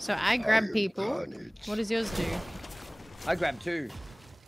So I oh, grab people. What does yours do? I grab two.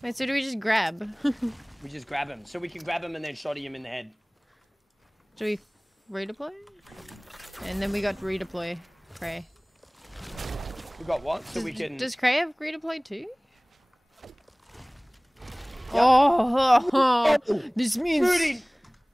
Wait, so do we just grab? We just grab him. So we can grab him and then shotty him in the head. do we redeploy? And then we got redeploy. Cray. We got what? So Does, we can... does Cray have redeploy too? Oh, this means Rudy,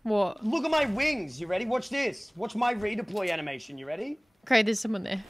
what? look at my wings. You ready? Watch this. Watch my redeploy animation. You ready? Cray, there's someone there.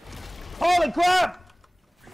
Holy crap!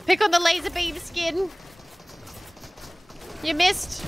Pick on the laser beam skin. You missed.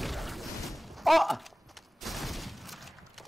Oh!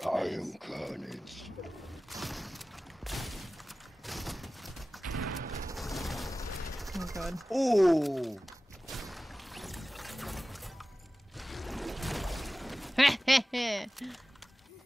I am carnage. Oh god. Ooh.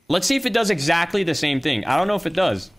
Let's see if it does exactly the same thing. I don't know if it does.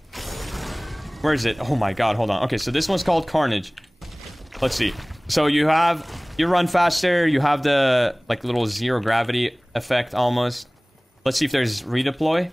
Where is it? Oh my god, hold on. Okay, so this one's called Carnage. Let's see. So you have... You run faster. You have the, like, little zero gravity effect almost. Let's see if there's redeploy.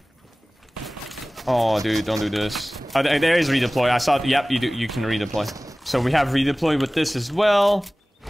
Oh, dude, don't do this. Oh, there is redeploy. I saw... Yep, you do. You can redeploy. So we have redeploy with this as well.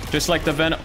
Just like the Venom...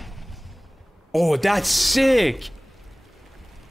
Oh, that's sick!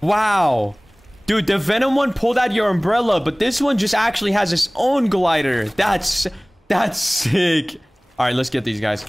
Wow. Dude, the Venom one pulled out your umbrella, but this one just actually has its own glider. That's... That's sick. Alright, let's get these guys.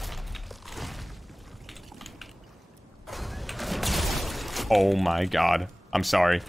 Oh my god. I'm sorry.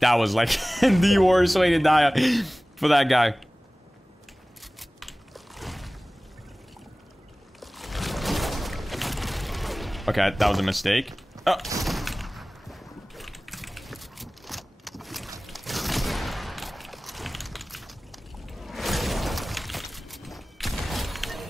That was like the worst way to die for that guy. Okay, that was a mistake. Oh.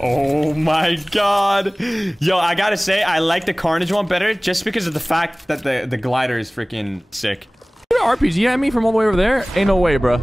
Oh my god. Yo, I gotta say, I like the Carnage one better just because of the fact that the, the glider is freaking sick. You RPG at me from all the way over there? Ain't no way, bro.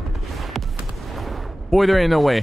Boy, there ain't no way.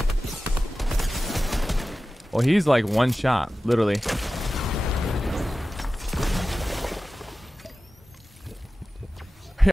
Well, he's like one shot, literally.